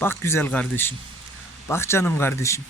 Bak güzel kardeşim. Bak canım kardeşim.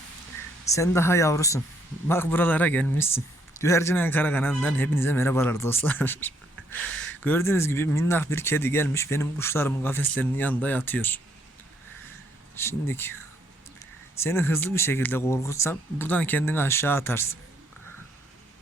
Sen daha yavrusun. Bak buralara gelmişsin. Güvercin Ankara kanalından hepinize merhabalar dostlar. Gördüğünüz gibi minnak bir kedi gelmiş benim kuşlarımın kafeslerinin yanında yatıyor. Şimdi seni hızlı bir şekilde korkutsam buradan kendini aşağı atarsın.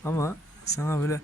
Ama sana böyle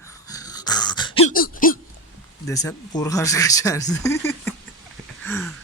desem korkar kaçarsın.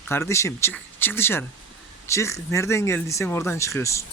Kardeşim çık çık dışarı. Çık nereden geldiysen oradan çıkıyorsun.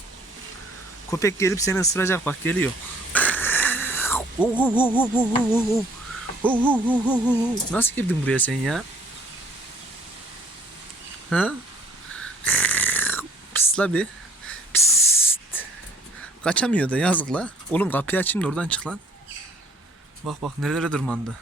Köpek gelip seni ısıracak bak geliyor. Nasıl girdin buraya sen ya? Ha? Pısla bir. Psst. Kaçamıyor da yazık la. Oğlum kapıyı açayım da oradan çık lan. Bak bak nerelere tırmandı.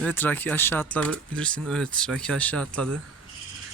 Evet Raki aşağı atlayabilirsin. Evet Raki aşağı atladı.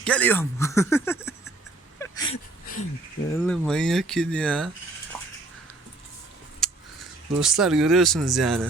Geliyorum. Oğlum manyak kedi ya. Dostlar görüyorsunuz yani.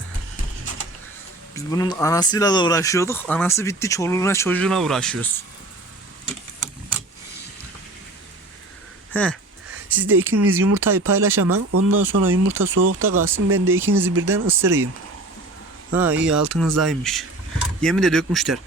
Biz bunun anasıyla da uğraşıyorduk. Anası bitti çoluğuna çocuğuna uğraşıyoruz. He. Siz de ikiniz yumurtayı paylaşamam. Ondan sonra yumurta soğukta kalsın. Ben de ikinizi birden ısırayım. Ha iyi altınızdaymış. Yemi de dökmüşler.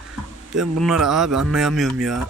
Ben bunları abi anlayamıyorum ya.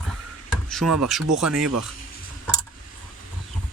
Şuna bak şu boka neye bak.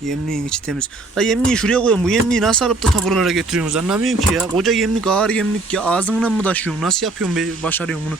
Yemliğin içi temiz. La yemliği şuraya koyun. Bu yemliği nasıl alıp da taburlara getiriyorsunuz anlamıyorum ki ya. Koca yemlik ağır yemlik ya. Ağzından mı taşıyorsun? Nasıl yapıyorsun be, başarıyorsun bunu?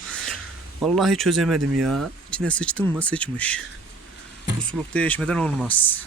Vallahi çözemedim ya. İçine sıçtın mı? Sıçmış. Bu suluk değişmeden olmaz.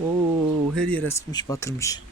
Oo her yere sıkmış batırmış.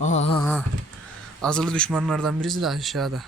Aha aha. Azılı düşmanlardan birisi de aşağıda.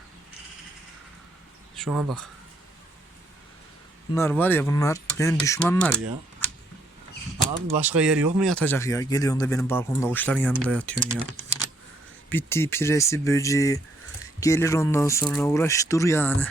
Şuna bak. Bunlar var ya bunlar benim düşmanlar ya. Abi başka yer yok mu yatacak ya? Geliyorsun da benim balkonda kuşların yanında yatıyorsun ya. Bitti piresi böceği. Gelir ondan sonra uğraş dur yani.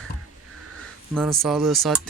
Bunların sağlığı saat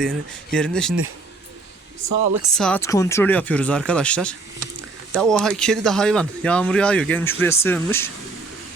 yerinde şimdi sağlık saat kontrolü yapıyoruz arkadaşlar. Ya o kedi de hayvan. Yağmur yağıyor. Gelmiş buraya sığınmış.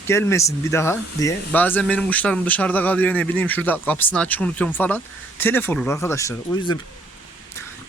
Gelmesin bir daha diye. Bazen benim kuşlarım dışarıda kalıyor ne bileyim şurada kapısını açık unutuyorum falan. Telef olur arkadaşlar. O yüzden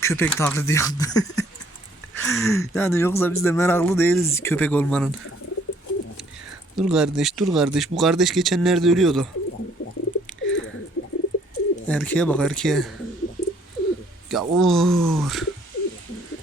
köpek taklidi yaptı. yani yoksa biz de meraklı değiliz köpek olmanın. Dur kardeş dur kardeş. Bu kardeş geçenlerde ölüyordu. Erkeğe bak erkeğe. Ya Uğur.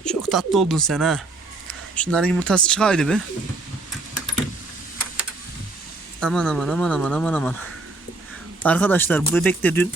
Çok tatlı oldun sen ha. Şunların yumurtası çıkaydı be. Aman aman aman aman aman aman. Arkadaşlar bu bebek de dün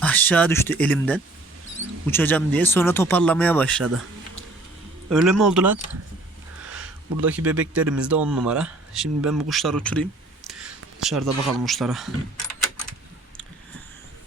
aşağı düştü elimden. Uçacağım diye sonra toparlamaya başladı. Öyle mi oldu lan? Buradaki bebeklerimiz de on numara. Şimdi ben bu kuşları uçurayım. Dışarıda bakalım kuşlara.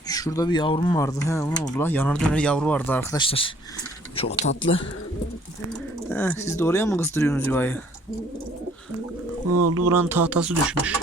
Şurada bir yavrum vardı. He o ne oldu lan? Yanar döner yavru vardı arkadaşlar. Çok tatlı. He, siz de oraya mı kızdırıyorsunuz yuvayı? Ne oldu? Buranın tahtası düşmüş.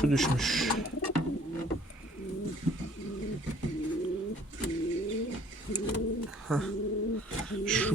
Şu düşmüş.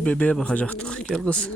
Şu bebeğe bakacaktık. Gel kız.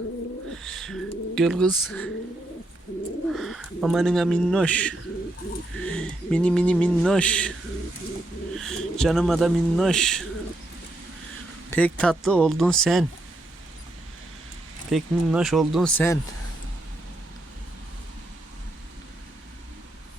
Gel kız. Amanına minnoş. Mini mini minnoş. Canıma da minnoş. Pek tatlı oldun sen. Pek minnoş oldun sen.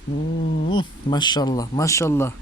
Hmm, maşallah maşallah.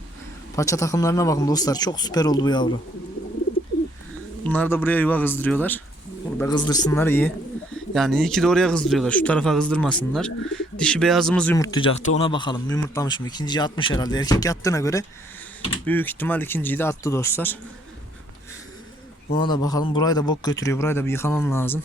Paça takımlarına bakın dostlar. Çok süper oldu bu yavru. Bunlar da buraya yuva kızdırıyorlar. Burada kızdırsınlar iyi. Yani iyi ki de oraya kızdırıyorlar. Şu tarafa kızdırmasınlar. Dişi beyazımız yumurtlayacaktı. Ona bakalım. Yumurtlamış mı? İkinciyi atmış herhalde. Erkek yattığına göre büyük ihtimal ikinciyi de attı dostlar. Buna da bakalım. Burayı da bok götürüyor. Burayı da bir yıkamam lazım.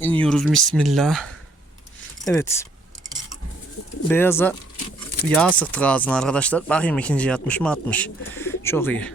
İniyoruz bismillah. Evet. Beyaza yağ sıktık ağzına arkadaşlar. Bakayım ikinciyi atmış mı? Atmış. Çok iyi.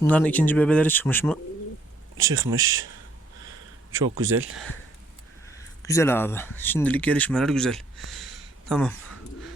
Şunların ikinci bebeleri çıkmış mı? Çıkmış. Çok güzel. Güzel abi. Şimdilik gelişmeler güzel. Tamam.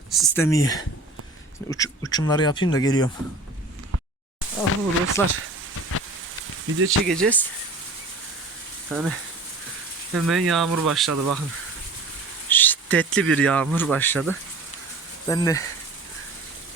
Sistem iyi. Uç, uçumları yapayım da geliyorum. Oh, dostlar. Video çekeceğiz. Hani hemen yağmur başladı bakın. Şiddetli bir yağmur başladı. Ben de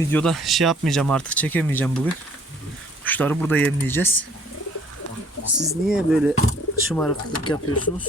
Videoda şey yapmayacağım artık çekemeyeceğim bugün. Kuşları burada yemleyeceğiz. Siz niye böyle şımarıklık yapıyorsunuz?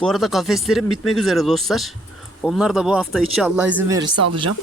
Bu arada kafeslerim bitmek üzere dostlar. Onlar da bu hafta içi Allah izin verirse alacağım.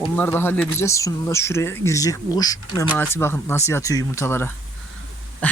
Onları da halledeceğiz. Şunu da şuraya girecek bu kuş. Memati bakın nasıl yatıyor yumurtalara.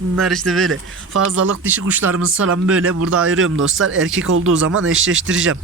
Bunlar işte böyle. Fazlalık dişi kuşlarımız falan böyle. Burada ayırıyorum dostlar. Erkek olduğu zaman eşleştireceğim.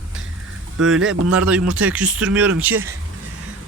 Böyle. Bunları da yumurtaya küstürmüyorum ki.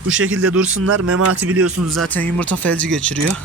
Bu şekilde dursunlar. Memati biliyorsunuz zaten yumurta felci geçiriyor.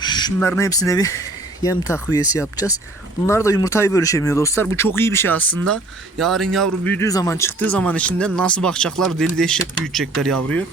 Şunların hepsine bir yem takviyesi yapacağız. Bunlar da yumurtayı bölüşemiyor dostlar. Bu çok iyi bir şey aslında. Yarın yavru büyüdüğü zaman çıktığı zaman içinden nasıl bakacaklar deli dehşet büyütecekler yavruyu.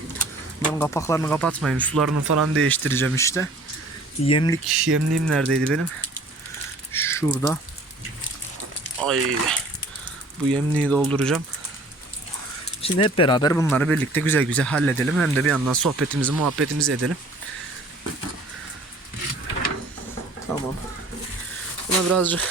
Ben kapaklarını kapatmayayım. Sularını falan değiştireceğim işte. Yemlik, yemliğim neredeydi benim? Şurada. Ay. Bu yemliği dolduracağım. Şimdi hep beraber bunları birlikte güzel güzel halledelim. Hem de bir yandan sohbetimizi, muhabbetimizi edelim. Tamam. Buna birazcık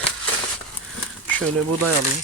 şöyle buğday alayım.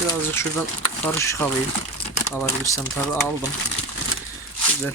Birazcık şuradan karışık alayım. Alabilirsem tabi aldım. Güzel.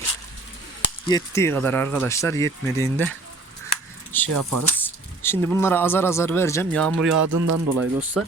Yettiği kadar arkadaşlar. Yetmediğinde şey yaparız. Şimdi bunlara azar azar vereceğim. Yağmur yağdığından dolayı dostlar.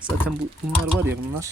Zaten bu, bunlar var ya bunlar.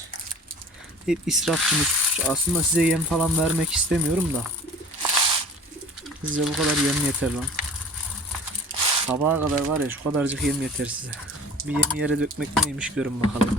Hep israfçınız. Aslında size yem falan vermek istemiyorum da. Size bu kadar yem yeter lan. Sabaha kadar var ya şu kadarcık yem yeter size. Bir yemi yere dökmek neymiş görün bakalım.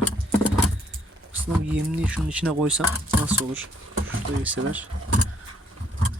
Aslında bir yemliği şunun içine koysam nasıl olur? Şurada yeseler.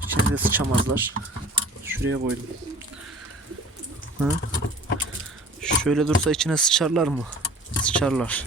İçine sıçamazlar. Şuraya koydum. Ha? Şöyle dursa içine sıçarlar mı? Sıçarlar.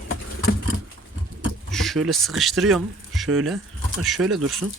Şöyle sıkıştırıyorum. Şöyle. Şöyle dursun.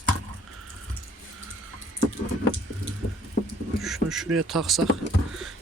Şunu şuraya taksak.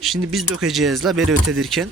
Şimdi biz dökeceğiz la beri ötedirken.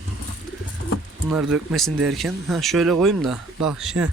Bunlar dökmesin derken. Ha şöyle koyayım da. Bak şey.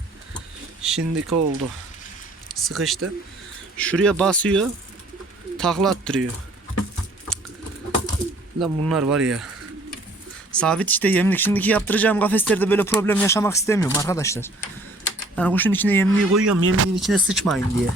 Şimdiki oldu. Sıkıştı. Şuraya basıyor. Takla attırıyor. Lan bunlar var ya. Sabit işte yemlik. Şimdiki yaptıracağım kafeslerde böyle problem yaşamak istemiyorum arkadaşlar. Yani kuşun içine yemliği koyuyorum. Yemliğin içine sıçmayın diye.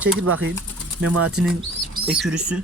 Çekil bakayım. Memati'nin ekürüsü.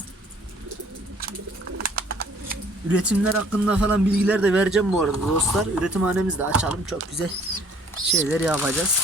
Üretimler hakkında falan bilgiler de vereceğim bu arada dostlar. Üretimhanemizi de açalım. Çok güzel şeyler yapacağız.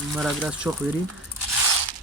Bunlara biraz çok vereyim.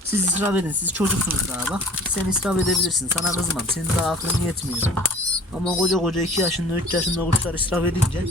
Siz israf edin. Siz çocuksunuz daha bak. Sen israf edebilirsin. Sana kızmam. Senin daha aklın yetmiyor. Ama koca koca 2 yaşında 3 yaşında kuşlar israf edince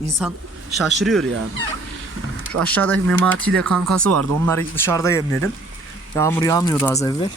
insan şaşırıyor yani. Şu aşağıdaki Memati ile kankası vardı. Onları dışarıda yemledim. Yağmur yağmıyordu az evvel.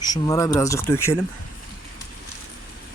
Şunlara birazcık dökelim.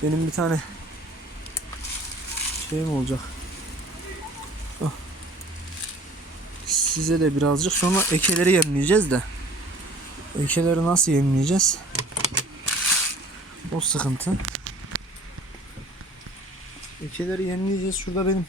Benim bir tane şeyim olacak. Ah. Size de birazcık sonra ekeleri yemleyeceğiz de. Ekeleri nasıl yemleyeceğiz? O sıkıntı. Ekeleri yemleyeceğiz. Şurada benim.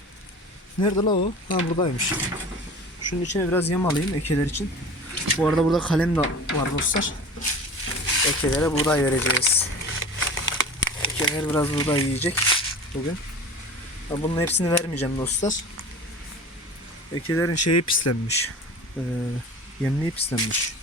Nerede la o? Ha buradaymış. Şunun içine biraz yem alayım ekeler için. Bu arada burada kalem de var dostlar. Ekelere buğday vereceğiz. Ekeler biraz buğday yiyecek bugün. Ha, bunun hepsini vermeyeceğim dostlar. Ekelerin şeyi pislenmiş. Ee, yemliği pislenmiş.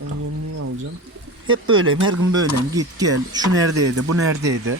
Ben yemliği alacağım. Hep böyleyim. Her gün böyleyim. Git gel. Şu neredeydi? Bu neredeydi?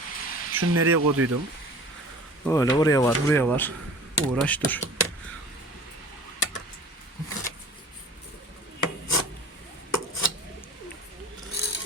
Şunu nereye koyduydum? Öyle oraya var, buraya var. Uğraş dur.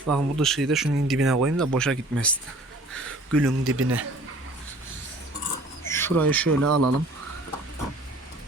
Bakın bu dışıyı da şunun dibine koyayım da boşa gitmesin. Gülün dibine. Şurayı şöyle alalım.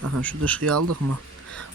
Bakın şu dışkıyı aldık mı?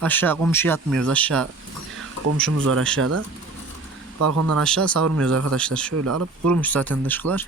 Aşağı komşu yatmıyoruz aşağı. Komşumuz var aşağıda. Balkondan aşağı savurmuyoruz arkadaşlar. Şöyle alıp kurumuş zaten dışkılar.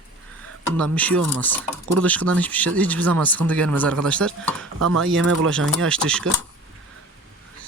Bundan bir şey olmaz. Kuru dışkıdan hiçbir şey hiçbir zaman sıkıntı gelmez arkadaşlar. Ama yeme bulaşan yaş dışkı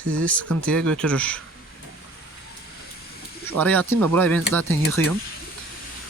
sizi sıkıntıya götürür. Şu araya atayım da burayı ben zaten yıkıyorum.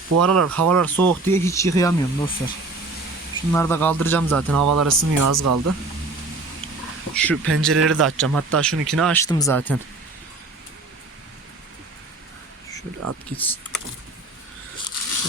Bu aralar havalar soğuk diye hiç yıkayamıyorum dostlar. Şunları da kaldıracağım zaten. Havalar ısınıyor az kaldı. Şu pencereleri de açacağım. Hatta şununkini açtım zaten. Şöyle at gitsin.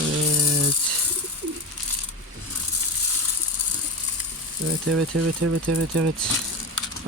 Evet. Evet evet evet evet evet evet.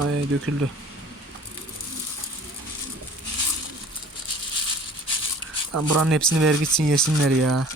Ay döküldü. Tam buranın hepsini ver gitsin yesinler ya.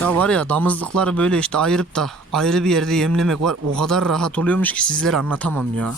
Ya var ya damızlıkları böyle işte ayırıp da ayrı bir yerde yemlemek var. O kadar rahat oluyormuş ki sizlere anlatamam ya.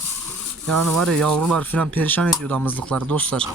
Yani var ya yavrular falan perişan ediyor damızlıkları dostlar.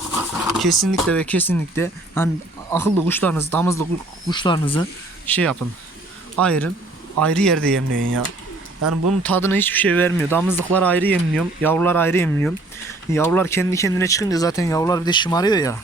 Kesinlikle ve kesinlikle hani akıllı kuşlarınız, damızlı ku- kuşlarınızı şey yapın. Ayırın. Ayrı yerde yemleyin ya. Yani bunun tadını hiçbir şey vermiyor. Damızlıklar ayrı yemliyorum. Yavrular ayrı yemliyorum. Yavrular kendi kendine çıkınca zaten yavrular bir de şımarıyor ya.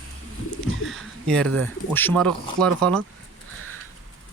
Yerde. O şımarıklıklar falan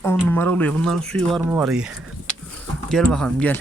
on numara oluyor. Bunların suyu var mı var iyi. Gel bakalım gel.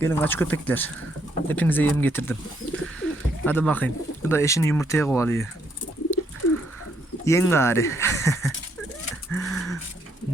Gelin aç köpekler. Hepinize yem getirdim. Hadi bakayım. Bu da eşini yumurtaya kovalıyor. Yen gari.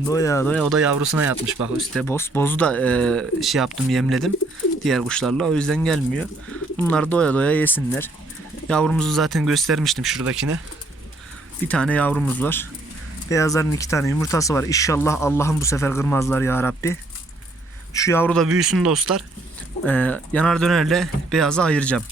doya doya o da yavrusuna yatmış bak üstte boz. Bozu da e, şey yaptım yemledim diğer kuşlarla o yüzden gelmiyor. Bunlar doya doya yesinler. Yavrumuzu zaten göstermiştim şuradakine. Bir tane yavrumuz var. Beyazların iki tane yumurtası var. İnşallah Allah'ım bu sefer kırmazlar ya Rabbi. Şu yavru da büyüsün dostlar. Ee, yanar dönerle beyazı ayıracağım.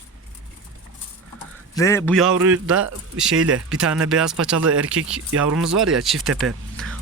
Ve bu yavruyu da şeyle bir tane beyaz paçalı erkek yavrumuz var ya çift tepe.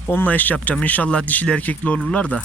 Onunla eş yapacağım. İnşallah dişili erkekli olurlar da.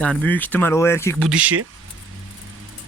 Yani büyük ihtimal o erkek bu dişi.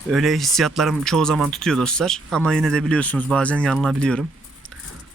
Öyle hissiyatlarım çoğu zaman tutuyor dostlar. Ama yine de biliyorsunuz bazen yanılabiliyorum.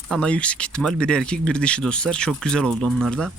Ama yüksek ihtimal biri erkek biri dişi dostlar. Çok güzel oldu onlar da.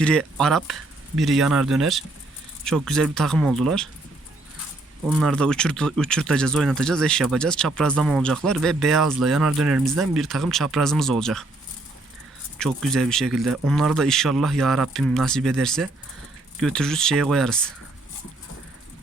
Biri Arap, biri yanar döner. Çok güzel bir takım oldular. Onları da uçurt, uçurtacağız, oynatacağız, eş yapacağız. Çaprazlama olacaklar ve beyazla yanar dönerimizden bir takım çaprazımız olacak. Çok güzel bir şekilde. Onları da inşallah ya Rabbim nasip ederse götürürüz şeye koyarız.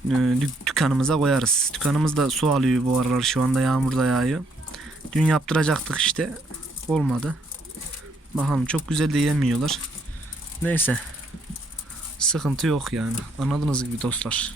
Ee, dük- Dükkanımıza koyarız. Dükkanımız da su alıyor bu aralar şu anda yağmur da yağıyor. Dün yaptıracaktık işte. Olmadı. Bakalım çok güzel de yemiyorlar. Neyse. Sıkıntı yok yani. Anladınız gibi dostlar.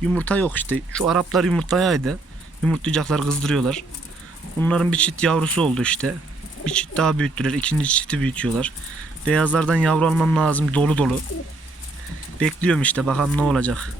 Yumurta yok işte. Şu Araplar yumurtlayaydı. Yumurtlayacaklar kızdırıyorlar. Bunların bir çift yavrusu oldu işte. Bir çift daha büyüttüler. ikinci çifti büyütüyorlar. Beyazlardan yavru almam lazım dolu dolu. Bekliyorum işte bakalım ne olacak.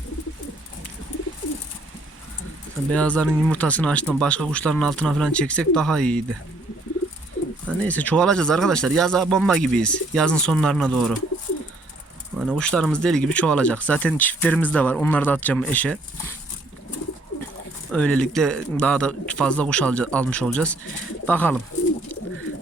Beyazların yumurtasını açtım. Başka kuşların altına falan çeksek daha iyiydi. Neyse çoğalacağız arkadaşlar. Yaza bomba gibiyiz. Yazın sonlarına doğru. Hani kuşlarımız deli gibi çoğalacak. Zaten çiftlerimiz de var. Onları da atacağım eşe. Öylelikle daha da fazla kuş alca- almış olacağız. Bakalım.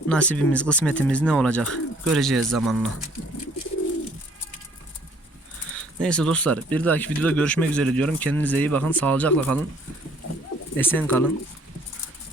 Nasibimiz, kısmetimiz ne olacak? Göreceğiz zamanla. Neyse dostlar bir dahaki videoda görüşmek üzere diyorum. Kendinize iyi bakın. Sağlıcakla kalın. Esen kalın.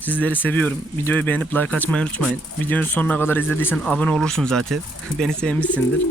Sizleri seviyorum. Videoyu beğenip like açmayı unutmayın. Videonun sonuna kadar izlediysen abone olursun zaten. Beni sevmişsindir.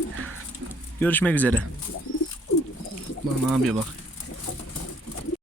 Görüşmek üzere. Bak ne yapıyor bak.